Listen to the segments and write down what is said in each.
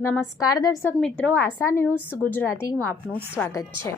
નમસ્કાર દર્શક મિત્રો, આશા ન્યૂઝ ગુજરાતીમાં આપનું સ્વાગત છે.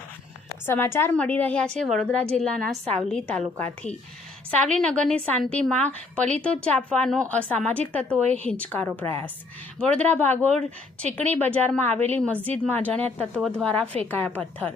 સમાચાર મળી રહ્યા છે વડોદરા જિલ્લાના સાવલી તાલુકાથી. સાવલી નગરની શાંતિમાં પલિતો ચાપવાનો અસામાજિક તત્વોએ હિંચકારો પ્રયાસ. વડોદરા ભાગોળ ચીકણી બજારમાં આવેલી મસ્જિદમાં અજાણ્યા તત્વો દ્વારા ફેંકાયા પથ્થર.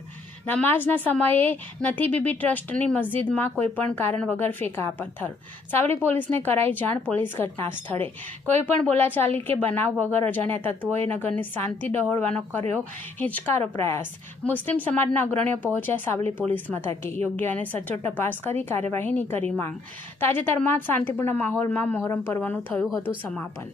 નમાઝના સમયે નથી બીબી ટ્રસ્ટની મસ્જિદમાં કોઈપણ કારણ વગર ફેંકા પથ્થર. સાવલી પોલીસને કરાઈ જાણ પોલીસ ઘટના સ્થળે. કોઈપણ બોલાચાલી કે બનાવ વગર અજાણ્યા તત્વોએ નગરની શાંતિ ડહોળવાનો કર્યો હિંચકારો પ્રયાસ. મુસ્લિમ સમાજના અગ્રણીઓ પહોંચ્યા સાવલી પોલીસ મથકે. યોગ્ય અને સચોટ તપાસ કરી કાર્યવાહીની કરી માંગ. તાજેતરમાં શાંતિપૂર્ણ માહોલમાં મોહરમ પર્વનું થયું હતું સમાપન.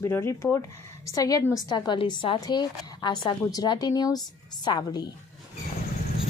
બ્યુરો રિપોર્ટ, સૈયદ મુસ્તાક અલી સાથે આશા ગુજરાતી ન્યૂઝ, સાવલી.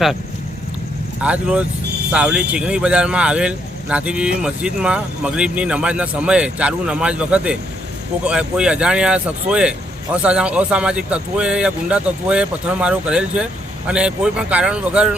સ્ટાર્ટ આજ રોજ સાવલી ચીકણી બજારમાં આવેલ નાથી બીબી મસ્જિદમાં મગરીબની નમાજના સમયે ચાલુ નમાજ વખતે કોઈ અજાણ્યા શખ્સોએ અસાજા અસામાજિક તત્વોએ યા ગુંડા તત્વોએ પથ્થરમારો કરેલ છે અને કોઈ પણ કારણ વગર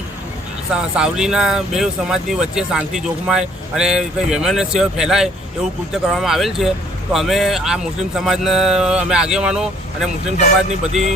સાવલીના બે સમાજની વચ્ચે શાંતિ જોખમાય અને કંઈ વેમેનસ ફેલાય એવું કૃત્ય કરવામાં આવેલ છે. તો અમે આ મુસ્લિમ સમાજના અમે આગેવાનો અને મુસ્લિમ સમાજની બધી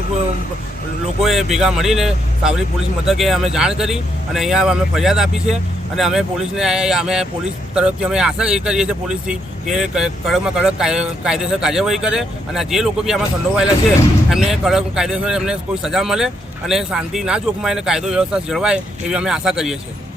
લોકોએ ભેગા મળીને સાવલી પોલીસ મથકે અમે જાણ કરી અને અહીંયા અમે ફરિયાદ આપી છે અને અમે પોલીસને, અમે પોલીસ તરફથી અમે આશા એ કરીએ છીએ પોલીસથી કે કડકમાં કડક કાયદેસર કાર્યવાહી કરે અને જે લોકો બી આમાં સંડોવાયેલા છે, એમને કડક કાયદેસર એમને કોઈ સજા મળે અને શાંતિ ના જોખમાય અને કાયદો વ્યવસ્થા જળવાય એવી અમે આશા કરીએ છીએ.